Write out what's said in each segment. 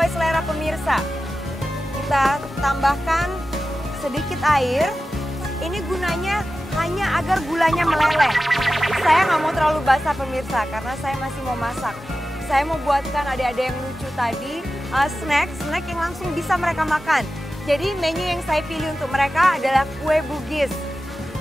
sesuai selera pemirsa. Kita tambahkan sedikit air. Ini gunanya hanya agar gulanya meleleh. Saya nggak mau terlalu basah pemirsa karena saya masih mau masak. Saya mau buatkan adik-adik yang lucu tadi uh, snack, snack yang langsung bisa mereka makan. Jadi menu yang saya pilih untuk mereka adalah kue bugis.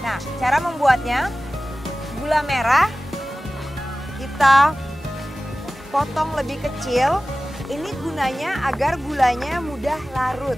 Nah, cara membuatnya, gula merah kita potong lebih kecil. Ini gunanya agar gulanya mudah larut.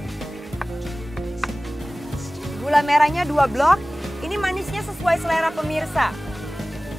Gula merahnya dua blok. Ini manisnya sesuai selera pemirsa.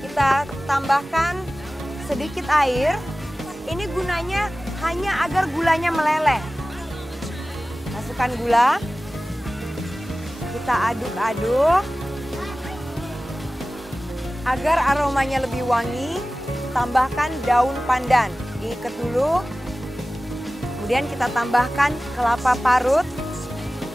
Kita tambahkan sedikit air. Ini gunanya hanya agar gulanya meleleh. Masukkan gula. Kita aduk-aduk. Agar aromanya lebih wangi, tambahkan daun pandan. Diikat dulu. Kemudian kita tambahkan kelapa parut.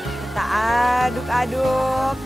Kita aduk-aduk.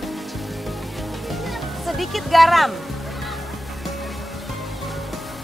Sedikit garam.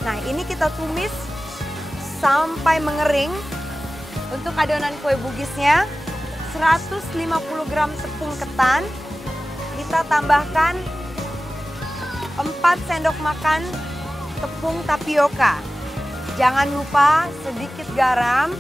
Nah, ini kita tumis sampai mengering. Untuk adonan kue bugisnya 150 gram tepung ketan. Kita tambahkan 4 sendok makan tepung tapioka. Jangan lupa sedikit garam,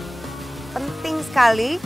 penting sekali.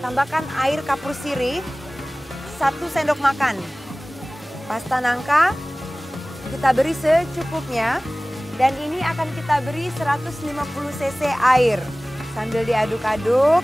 Tambahkan air kapur sirih, 1 sendok makan. Pasta nangka kita beri secukupnya dan ini akan kita beri 150 cc air sambil diaduk-aduk.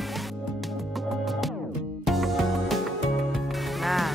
Nah,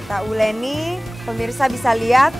kita uleni, pemirsa bisa lihat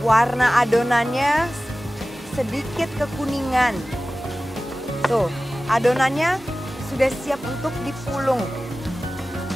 warna adonannya sedikit kekuningan. Tuh, adonannya sudah siap untuk dipulung.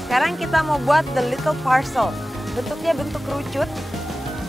Sekarang kita mau buat the little parcel. Bentuknya bentuk kerucut.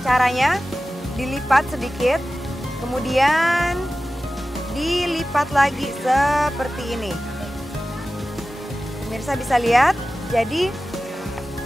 Caranya dilipat sedikit, kemudian dilipat lagi seperti ini. Pemirsa bisa lihat, jadi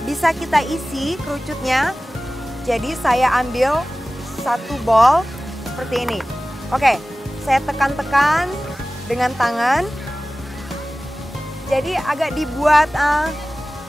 bisa kita isi kerucutnya. Jadi saya ambil satu bol seperti ini. Oke, saya tekan-tekan dengan tangan. Jadi agak dibuat uh,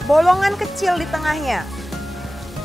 bolongan kecil di tengahnya.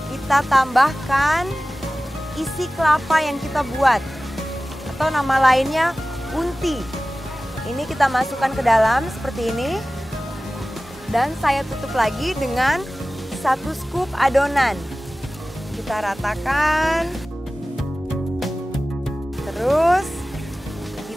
Kita tambahkan isi kelapa yang kita buat atau nama lainnya unti. Ini kita masukkan ke dalam seperti ini. Dan saya tutup lagi dengan satu scoop adonan. Kita ratakan. Terus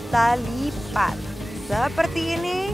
kita lipat. Seperti ini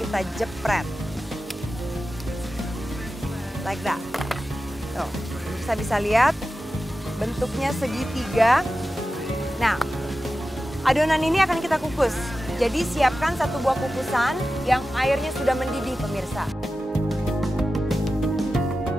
kita jepret. Like that. Tuh, bisa bisa lihat bentuknya segitiga. Nah, adonan ini akan kita kukus. Jadi siapkan satu buah kukusan yang airnya sudah mendidih pemirsa.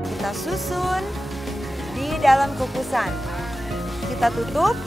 Kita susun di dalam kukusan. Kita tutup.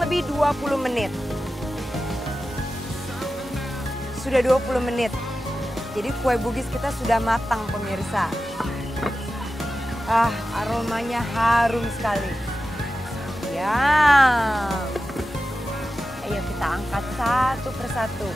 Lebih 20 menit. Sudah 20 menit. Jadi kue bugis kita sudah matang pemirsa. Ah, aromanya harum sekali. Ya. Ayo kita angkat satu persatu.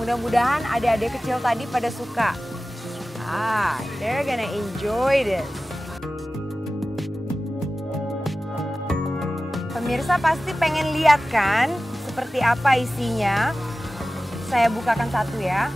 Mudah-mudahan adik-adik kecil tadi pada suka. Ah, they're gonna enjoy this. Pemirsa pasti pengen lihat kan seperti apa isinya. Saya bukakan satu ya.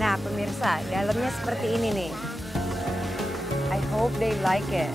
Nah pemirsa, dalamnya seperti ini nih. I hope they like it.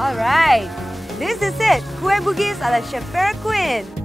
Alright, this is it. Kue Bugis ala Chef Queen.